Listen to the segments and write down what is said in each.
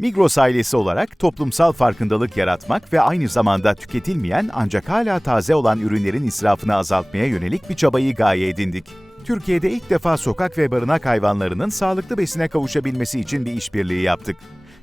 Migros ailesi olarak toplumsal farkındalık yaratmak ve aynı zamanda tüketilmeyen ancak hala taze olan ürünlerin israfını azaltmaya yönelik bir çabayı gaye edindik. Türkiye'de ilk defa sokak ve barınak hayvanlarının sağlıklı besine kavuşabilmesi için bir işbirliği yaptık.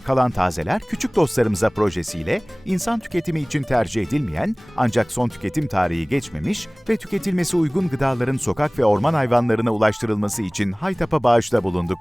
Kalan Tazeler Küçük Dostlarımıza projesiyle insan tüketimi için tercih edilmeyen ancak son tüketim tarihi geçmemiş ve tüketilmesi uygun gıdaların sokak ve orman hayvanlarına ulaştırılması için Haytap'a bağışta bulunduk.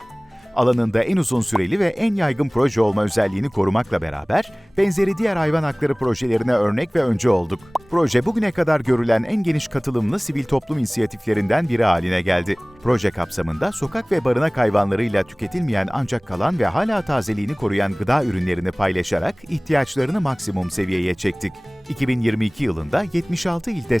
Alanında en uzun süreli ve en yaygın proje olma özelliğini korumakla beraber benzeri diğer hayvan hakları projelerine örnek ve öncü olduk. Proje bugüne kadar görülen en geniş katılımlı sivil toplum inisiyatiflerinden biri haline geldi. Proje kapsamında sokak ve barınak hayvanlarıyla tüketilmeyen ancak kalan ve hala tazeliğini koruyan gıda ürünlerini paylaşarak ihtiyaçlarını maksimum seviyeye çektik. 2022 yılında 76 ilde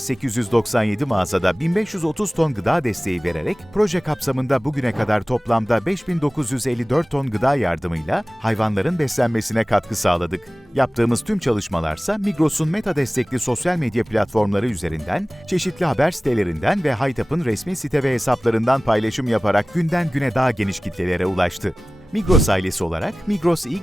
897 mağazada 1530 ton gıda desteği vererek proje kapsamında bugüne kadar toplamda 5954 ton gıda yardımıyla hayvanların beslenmesine katkı sağladık. Yaptığımız tüm çalışmalarsa Migros'un meta destekli sosyal medya platformları üzerinden, çeşitli haber sitelerinden ve Haytap'ın resmi site ve hesaplarından paylaşım yaparak günden güne daha geniş kitlelere ulaştı. Migros ailesi olarak Migros İyi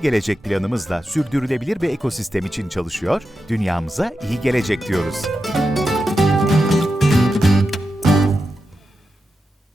Gelecek planımızla sürdürülebilir bir ekosistem için çalışıyor, dünyamıza iyi gelecek diyoruz.